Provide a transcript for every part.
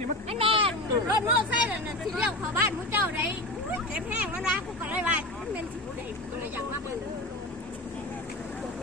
นี้มันอันนั้นรถมอเตอร์ไซค์นั่นน่ะสิเลี้ยวเข้าบ้านผู้เจ้าได้เจ็บแห้งมันว่ากูก็เลยว่ามันเป็นสิผู้ใดก็เลยอยากมาเบิ่ง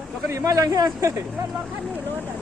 เราก็ดีมาอย่างเงี้ยรถรถคันนี้รถอะ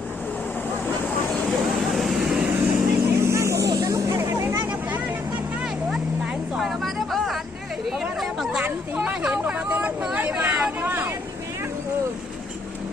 หลายสองมาได้ประกันนี่เลยเพราะว่าได้ประกันสีมาเห็นบอกว่าแต่รถมันใหญ่มาว่าเออ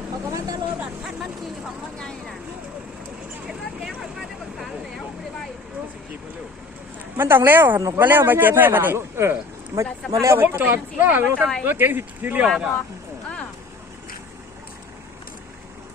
เขาก็มาแต่รถบัตรคันมันขี่ของมันใหญ่น่ะ มันต้องเร็วหันมาเร็วมาเจ็บแพ้มาดิเออมามาเร็วผมจอดรอรถรถเก๋งที่เลี้ยวเนี่ยอ่า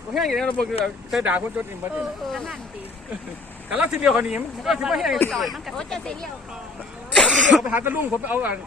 ผมแห้งอย่างนี้เราบอกเคยด่าคนจนอิ่มบ้างอันนั้นตีแต่เราทีเดียวเขาหนีมันก็ถือว่าแห้งจริงเลยมันก็จะเสียเลี้ยวเขาเขาไปหาตะลุงผมไปเอาอัน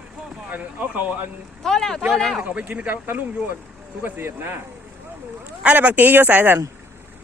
เอาเขาอันโทษแล้วโทเดียวษนั้แล้นวเขาไปกินกับตะลุงอยู่ทุกเกษตรนะอะไรบักตีอยู่สายสัน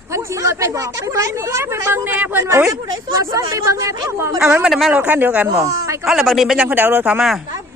เพิ่นขี่รถไปบอกไปเบิ่งแน่ไปเบิ่งแน่เพิ่นว่าอุ๊ยรถเพิ่นไปเบิ่งแน่โทรบอกอะมันไม่ได้มารถคันเดียวกันบ่เอาอะไรบักดีเป็นยังคนเดียวรถเขามา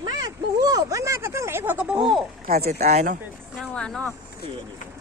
มาบูฮู้มันมาจากทางไหนเขาก็บูฮู้ขาดเสียตายเนาะยังว่าเนาะ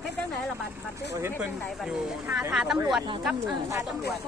เฮ็ดจังไหนล่ะบัดบัดเฮ็ดจังไหนบัดนี้หาหาตำรวจกับเออหาตำรวจ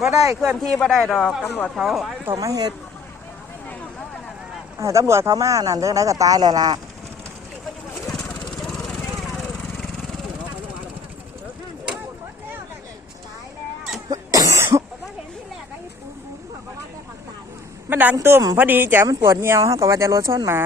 บ่ได้เคลื่อนที่บ่ได้ดอกตำรวจเขาต้องมาเฮ็ดอ่าตำรวจเขามานั่นเรื่องอะไรก็ตายเลยล่ะ ก็เห็นที่แรกไอ้ปูนปูนเขาก็ว่าแต่ผักกาด มันดังตุ่มพอดีแจ๋มันปวดเงียวเขาก็ว่าจะรถชนหมา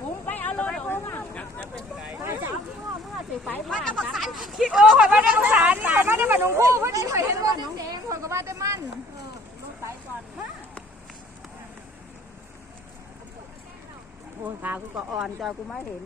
ปูนไปเอารถปูนอะไปจับพ่อเมื่อสิไปมาจะประสานโอ้ข่อยมาได้ภาษาข่อยมาได้บัตรหลวงคู่พอดีข่อยเห็นว่าน้องแดงข่อยก็มาได้มั่น อ้ยขากูก็อ่อนจอยกูไม่เห็น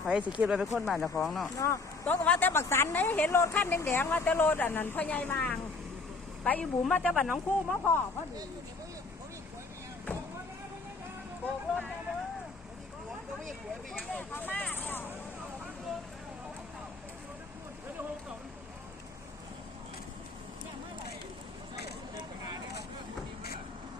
ใครสิคิดว่าเป็นคนบ้านเจ้าของเนาะเนาะตัวก็ว่าแต่บักสันได้เห็นรถคันแดงๆว่าแต่รถอันนั้นพ่อใหญ่บาง ไปอีบุ๋มมาแต่บ้านน้องคู่มาพ่อพอดี